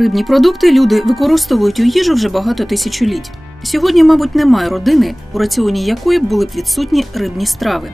Рибні продукти люди використовують у їжу вже багато тисячоліть. Сьогодні, мабуть, немає родини, у раціоні якої були б відсутні рибні страви.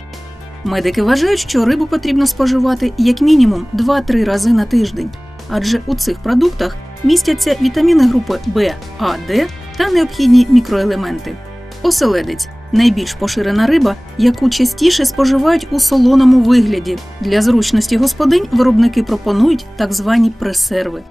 Медики вважають, що рибу потрібно споживати як мінімум 2-3 рази на тиждень, адже у цих продуктах містяться вітаміни групи В, А, Д та необхідні мікроелементи. Оселедець найбільш поширена риба, яку частіше споживають у солоному вигляді. Для зручності господинь виробники пропонують так звані пресерви.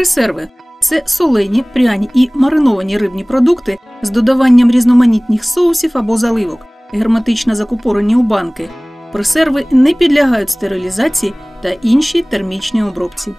Пресерви це солені, пряні і мариновані рибні продукти з додаванням різноманітних соусів або заливок, герметично закупорені у банки. Пресерви не підлягають стерилізації та іншій термічній обробці.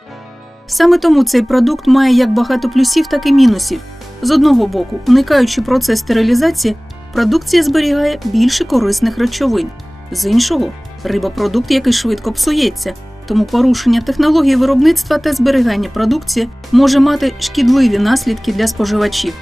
Саме тому цей продукт має як багато плюсів, так і мінусів. З одного боку, уникаючи процес стерилізації, продукція зберігає більше корисних речовин. З іншого, риба продукт, який швидко псується, тому порушення технології виробництва та зберігання продукції може мати шкідливі наслідки для споживачів.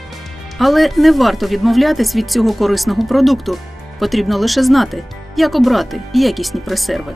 Але не варто відмовлятись від цього корисного продукту. Потрібно лише знати, як обрати якісні пресерви.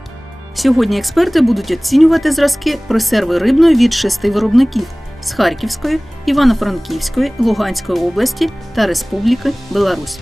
Сьогодні експерти будуть оцінювати зразки пресерви рибної від шести виробників з Харківської, Івано-Франківської, Луганської області та Республіки Беларусь.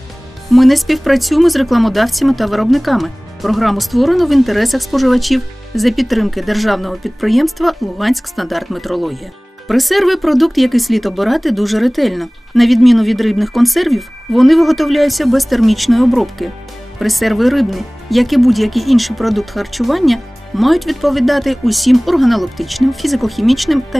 Ми не співпрацюємо з рекламодавцями та виробниками. Програму створено в інтересах споживачів за підтримки державного підприємства Луганськ стандарт метрологія. Пресерви продукт, який слід обирати дуже ретельно. На відміну від рибних консервів, вони виготовляються без термічної обробки. Пресерви рибні, як і будь-який інший продукт харчування, мають відповідати усім органолептичним, фізико-хімічним та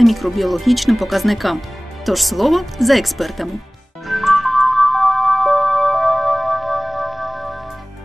мікробіологічним показникам. Тож слово за експертами.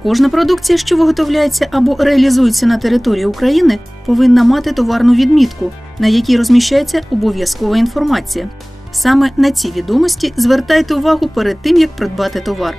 Кожна продукція, що виготовляється або реалізується на території України, повинна мати товарну відмітку, на якій розміщається обов'язкова інформація. Саме на ці відомості звертайте увагу перед тим, як придбати товар.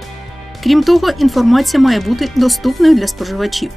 Крім того, інформація має бути доступною для споживачів.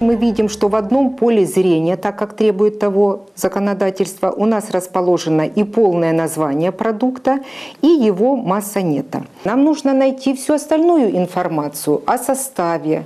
Мы видим, что в одном поле зрения, так как требует того законодательство, у нас расположено и полное название продукта, и его масса нета. Нам нужно найти всю остальную информацию о составе,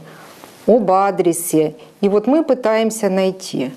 об адресе. И вот мы пытаемся найти.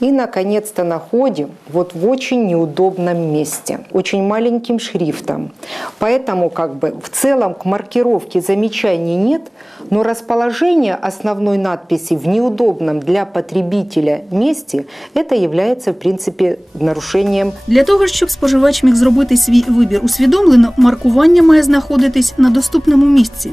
И, наконец-то, находим вот в очень неудобном месте, очень маленьким шрифтом. Поэтому как бы в целом к маркировке замечаний нет, но расположение основной надписи в неудобном для потребителя месте это является, в принципе, нарушением Для того, щоб споживач міг зробити свій вибір усвідомлено, маркування має знаходитись на доступному місці.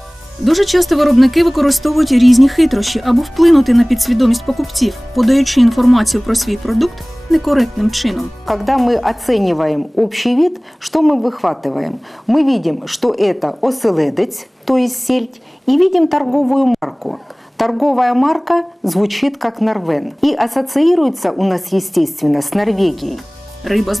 Дуже часто виробники використовують різні хитрощі, аби вплинути на підсвідомість покупців, подаючи інформацію про свій продукт некоректним чином. Когда мы оцениваем общий вид, что мы выхватываем? Мы видим, что это оселедец, то есть сельдь, и видим торговую марку. Торговая марка звучит как Норвен и ассоциируется у нас, естественно, с Норвегией. Риба з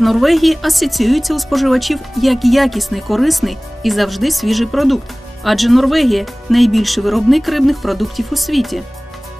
Норвегії асоціюється у споживачів як якісний, корисний і завжди свіжий продукт, адже Норвегія найбільший виробник рибних продуктів у світі.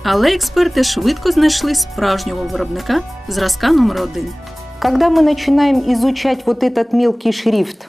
Але експерти швидко знайшли справжнього виробника зразка номер 1 Когда мы начинаем изучать вот этот мелкий шрифт,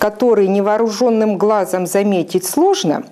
который невооруженным глазом заметить сложно,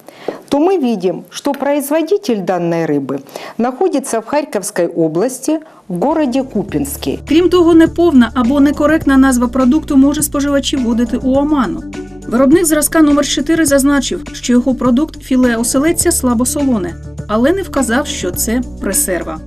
то мы видим, что производитель данной рыбы находится в Харьковской области, в городе Купинске. Крім того, неповна або некоректна назва продукту може споживачів вводити у оману. Виробник зразка номер 4 зазначив, що його продукт філе оселедця слабосолоне, але не вказав, що це пресерва.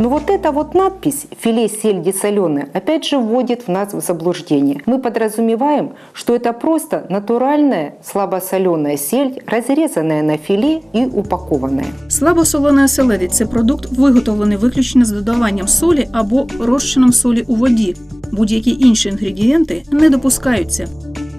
Но вот эта вот надпись «филе сельди соленое» опять же вводит в нас в заблуждение. Мы подразумеваем, что это просто натуральная слабосоленая сельдь, разрезанная на филе и упакованная. Слабосолений оселедець – це продукт, виготовлений виключно з додаванням солі або розчином солі у воді. Будь-які інші інгредієнти не допускаються.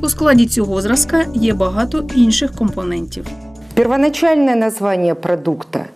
У складі цього зразка є багато інших компонентів. Первоначальное название продукта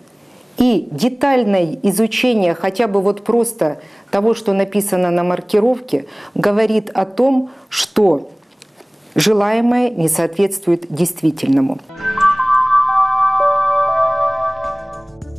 и детальное изучение хотя бы вот просто того, что написано на маркировке, говорит о том, что желаемое не соответствует действительному.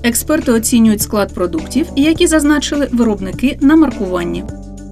Експерти оцінюють склад продуктів, які зазначили виробники на маркуванні.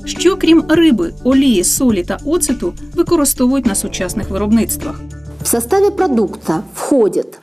Що крім риби, олії, солі та оцету використовують на сучасних виробництвах. В составе продукта входит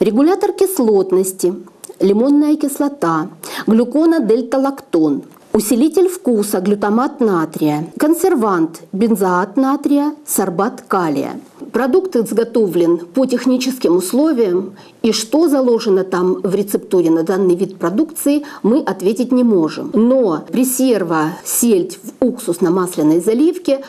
регулятор кислотности, лимонная кислота, глюкона-дельта-лактон, усилитель вкуса глютамат натрия, консервант бензоат натрия, сорбат калия. Продукт изготовлен по техническим условиям, и что заложено там в рецептуре на данный вид продукции, мы ответить не можем. Но пресерва сельдь в уксусно-масляной заливке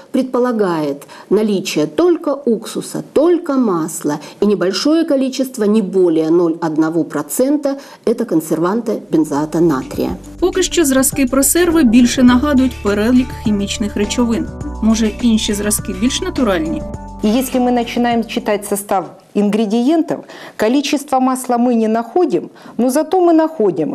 предполагает наличие только уксуса, только масла и небольшое количество, не более 0,1% это консерванта бензоата натрия. Поки що зразки пресерви більше нагадують перелік хімічних речовин. Може, інші зразки більш натуральні? И если мы начинаем читать состав ингредиентов, количество масла мы не находим, но зато мы находим,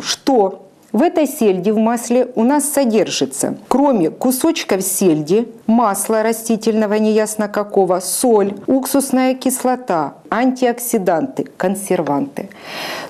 что в этой сельде в масле у нас содержится, кроме кусочков сельди, масла растительного неясно какого, соль, уксусная кислота, антиоксиданты, консерванты.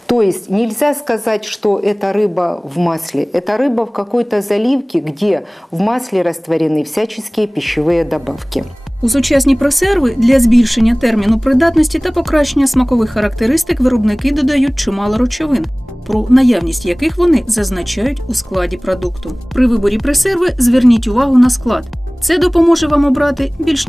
То есть нельзя сказать, что это рыба в масле. Это рыба в какой-то заливке, где в масле растворены всяческие пищевые добавки. У сучасні пресерви для збільшення терміну придатності та покращення смакових характеристик виробники додають чимало речовин, про наявність яких вони зазначають у складі продукту. При виборі пресерви зверніть увагу на склад. Це допоможе вам обрати більш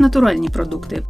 натуральні продукти.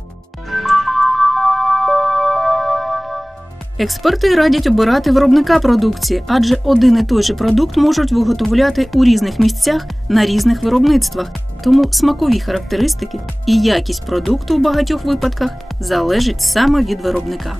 Експерти радять обирати виробника продукції, адже один і той же продукт можуть виготовляти у різних місцях на різних виробництвах. Тому смакові характеристики і якість продукту у багатьох випадках залежить саме від виробника.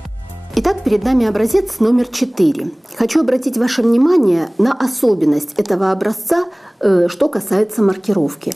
Итак, перед нами образец номер 4. Хочу обратить ваше внимание на особенность этого образца, э, что касается маркировки.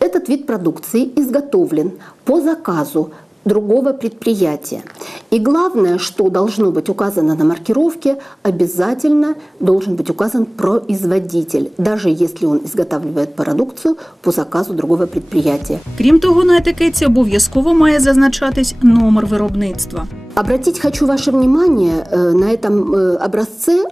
Этот вид продукции изготовлен по заказу другого предприятия. И главное, что должно быть указано на маркировке, обязательно должен быть указан производитель, даже если он изготавливает продукцию по заказу другого предприятия. Крім того, на етикетці обов'язково має зазначатись номер виробництва. Обратить хочу ваше внимание э, на этом э, образце,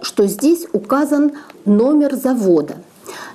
что здесь указан номер завода.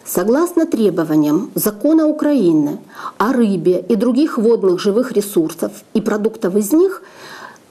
Согласно требованиям закона Украины о рыбе и других водных живых ресурсов и продуктов из них,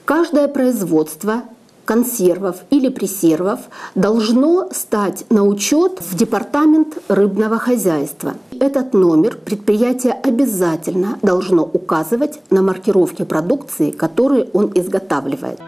каждое производство консервов или пресервов должно стать на учет в департамент рыбного хозяйства. Этот номер предприятие обязательно должно указывать на маркировке продукции, которую он изготавливает.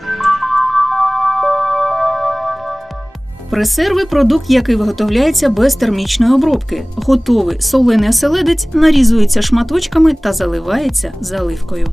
Пресерви продукт, який виготовляється без термічної обробки. Готовий солений оселедець нарізується шматочками та заливається заливкою.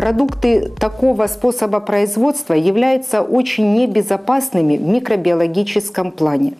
Продукты такого способа производства являются очень небезопасными в микробиологическом плане.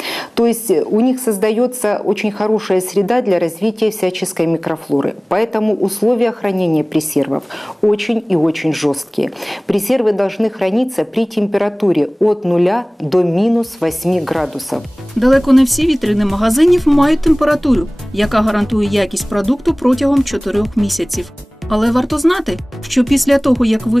То есть у них создается очень хорошая среда для развития всяческой микрофлоры. Поэтому условия хранения пресервов очень и очень жесткие. Пресервы должны храниться при температуре от 0 до минус 8 градусов. Далеко не всі вітрини магазинів мають температуру, яка гарантує якість продукту протягом 4 місяців. Але варто знати, що після того, як ви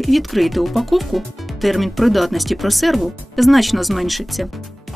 відкриєте упаковку, термін придатності пресерву значно зменшиться.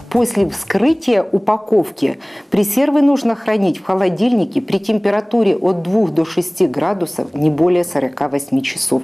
После вскрытия упаковки пресервы нужно хранить в холодильнике при температуре от 2 до 6 градусов не более 48 часов.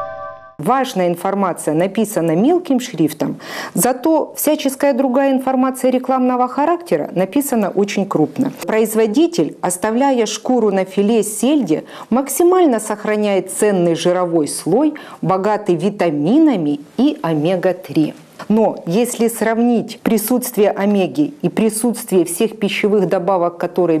Важная информация написана мелким шрифтом, зато всяческая другая информация рекламного характера написана очень крупно. Производитель, оставляя шкуру на филе сельди, максимально сохраняет ценный жировой слой, богатый витаминами и омега-3. Но если сравнить присутствие омеги и присутствие всех пищевых добавок, которые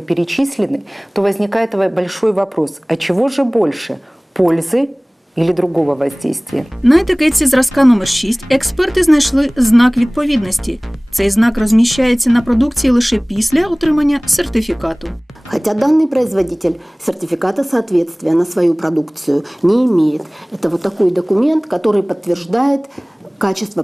перечислены, то возникает большой вопрос, а чего же больше – пользы или другого воздействия. На етикетці зразка номер 6 експерти знайшли знак відповідності. Цей знак розміщається на продукції лише після отримання сертифікату. Хотя данный производитель сертификата соответствия на свою продукцию не имеет. Это вот такой документ, который подтверждает качество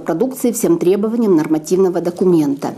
продукции всем требованиям нормативного документа.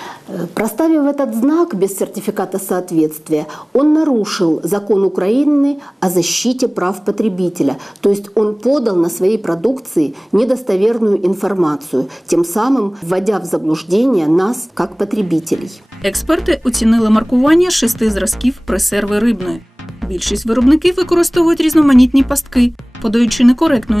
Э, Проставив этот знак без сертификата соответствия, он нарушил закон Украины о защите прав потребителя. То есть он подал на своей продукции недостоверную информацию, тем самым вводя в заблуждение нас как потребителей. Експерти оцінили маркування шести зразків пресерви рибної. Більшість виробників використовують різноманітні пастки, подаючи некоректну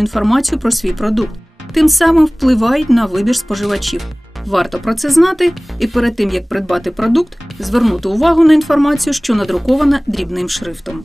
інформацію про свій продукт. Тим самим впливають на вибір споживачів. Варто про це знати і перед тим як придбати продукт, звернути увагу на інформацію, що надрукована дрібним шрифтом.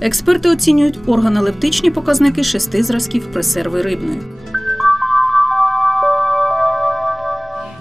Експерти оцінюють органолептичні показники шести зразків пресерви рибної.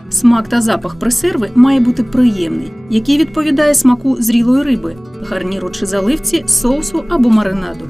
Смак та запах пресерви має бути приємний, який відповідає смаку зрілої риби, гарніру чи заливці, соусу або маринаду.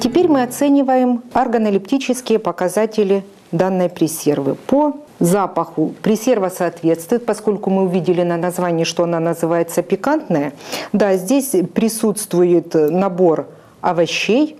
Теперь мы оцениваем органолептические показатели данной пресервы. По запаху пресерва соответствует, поскольку мы увидели на названии, что она называется пикантная. Да, здесь присутствует набор овощей,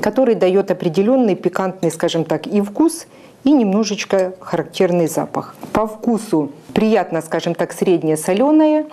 который дает определенный пикантный, скажем так, и вкус, и немножечко характерный запах. По вкусу приятно, скажем так, среднее соленое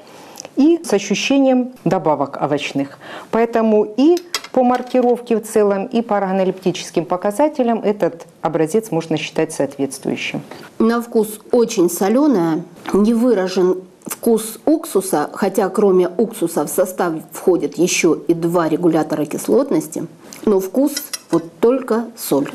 и с ощущением добавок овощных. Поэтому и по маркировке в целом, и по органолептическим показателям этот образец можно считать соответствующим. На вкус очень соленая, не выражен вкус уксуса, хотя кроме уксуса в состав входит еще и два регулятора кислотности, но вкус вот только соль.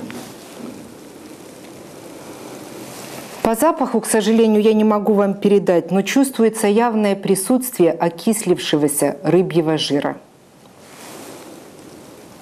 По запаху, к сожалению, я не могу вам передать, но чувствуется явное присутствие окислившегося рыбьего жира.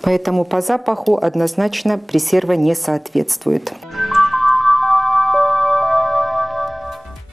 Поэтому по запаху однозначно пресерва не соответствует.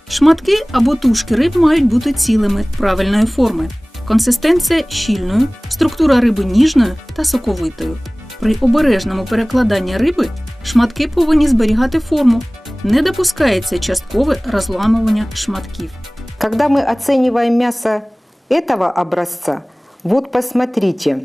Шматки або тушки риб мають бути цілими правильної форми. Консистенція щільною, структура риби ніжною та соковитою. При обережному перекладанні риби шматки повинні зберігати форму. Не допускається часткове розламування шматків. Когда мы оцениваем мясо этого образца, вот посмотрите,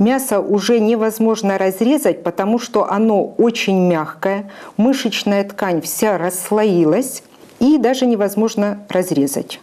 мясо уже невозможно разрезать, потому что оно очень мягкое, мышечная ткань вся расслоилась, и даже невозможно разрезать.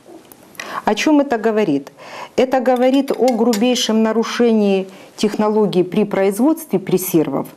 О чем это говорит? Это говорит о грубейшем нарушении технологии при производстве пресервов,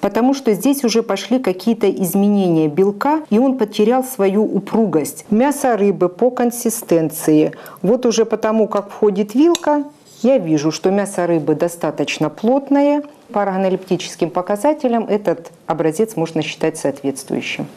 потому что здесь уже пошли какие-то изменения белка, и он потерял свою упругость. Мясо рыбы по консистенции, вот уже потому, как входит вилка, я вижу, что мясо рыбы достаточно плотное. По органолептическим показателям этот образец можно считать соответствующим.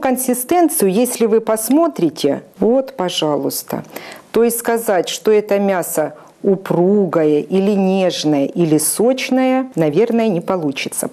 Консистенцию, если вы посмотрите, вот, пожалуйста, то есть сказать, что это мясо упругое или нежное или сочное, наверное, не получится.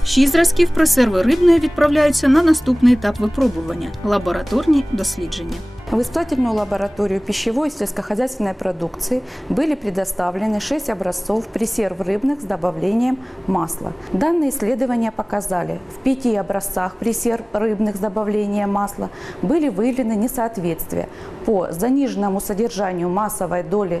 Шість зразків пресерви рибної відправляються на наступний етап випробування лабораторні дослідження. В испытательную лабораторию пищевой и сельскохозяйственной продукции были предоставлены 6 образцов пресерв рыбных с добавлением масла. Данные исследования показали, в пяти образцах пресерв рыбных с добавлением масла были выявлены несоответствия по заниженному содержанию массовой доли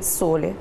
соли,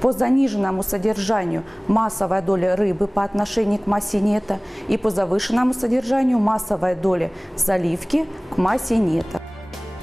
по заниженному содержанию массовой доли рыбы по отношению к массе нета и по завышенному содержанию массовой доли заливки к массе нета.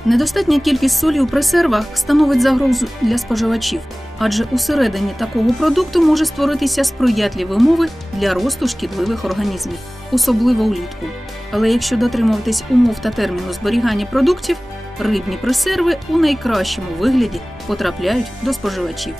Недостатня кількість солі у пресервах становить загрозу для споживачів, адже усередині такого продукту може створитися сприятливі умови для росту шкідливих організмів, особливо улітку. Але якщо дотримуватись умов та терміну зберігання продуктів, рибні пресерви у найкращому вигляді потрапляють до споживачів.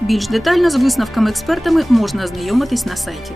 Більш детально з висновками експертами можна ознайомитись на сайті.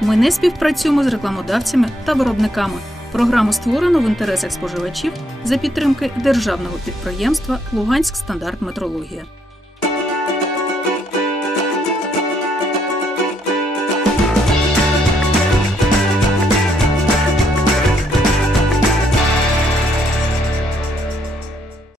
Ми не співпрацюємо з рекламодавцями та виробниками. Програму створено в інтересах споживачів за підтримки державного підприємства Луганськ стандарт метрологія.